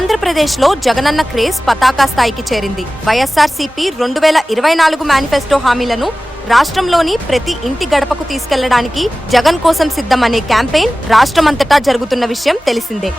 ఆంధ్రప్రదేశ్లో జగనన్న క్రేజ్ పతాకా స్థాయికి చేరింది. వైఎస్ఆర్సీపీ రెండు వేల ఇరవై నాలుగు మేనిఫెస్టో హామీలను రాష్ట్రంలోని ప్రతి ఇంటి గడపకు తీసుకెళ్ళడానికి జగన్ కోసం సిద్ధం అనే క్యాంపెయిన్ రాష్ట్రమంతటా జరుగుతున్న విషయం తెలిసిందే.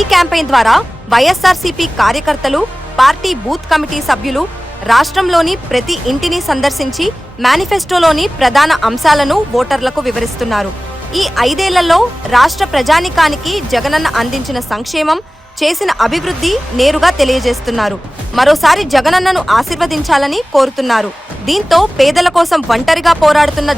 ఈ క్యాంపెయిన్ ద్వారా వైఎస్ఆర్సీపీ కార్యకర్తలు పార్టీ బూత్ కమిటీ సభ్యులు రాష్ట్రంలోని ప్రతి ఇంటిని సందర్శించి మేనిఫెస్టోలోని ప్రధాన అంశాలను ఓటర్లకు వివరిస్తున్నారు. ఈ ఐదేళ్ళలో రాష్ట్ర ప్రజానికానికి జగనన్న అందించిన సంక్షేమం చేసిన అభివృద్ధి నేరుగా తెలియజేస్తున్నారు. మరోసారి జగనన్నను ఆశీర్వదించాలని కోరుతున్నారు. దీంతో పేదల కోసం ఒంటరిగా పోరాడుతున్న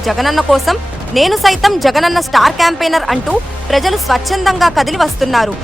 జగనన్న కోసం నేను సైతం జగనన్న స్టార్ క్యాంపెయినర్ అంటూ ప్రజలు స్వచ్ఛందంగా కదిలి వస్తున్నారు.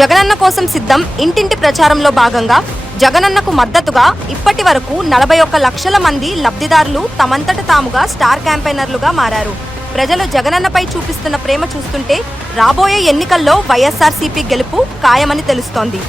జగనన్న కోసం సిద్ధం ఇంటింటి ప్రచారంలో భాగంగా జగనన్నకు మద్దతుగా ఇప్పటి వరకు నలభై ఒక్క లక్షల మంది లబ్ధిదారులు తమంతట తాముగా స్టార్ క్యాంపెయినర్లుగా మారారు. ప్రజలు జగనన్నపై చూపిస్తున్న ప్రేమ చూస్తుంటే రాబోయే ఎన్నికల్లో వైఎస్ఆర్సీపీ గెలుపు ఖాయమని తెలుస్తోంది.